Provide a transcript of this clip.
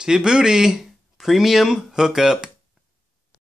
Tibooty Premium Hookup.